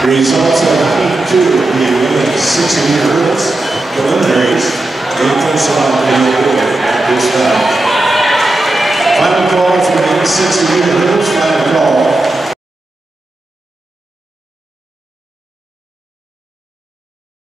Results of Heat 2 of the women's 60 meter hurdles preliminaries. Nathan Salah and at this time. Final call for the 60 meter hurdles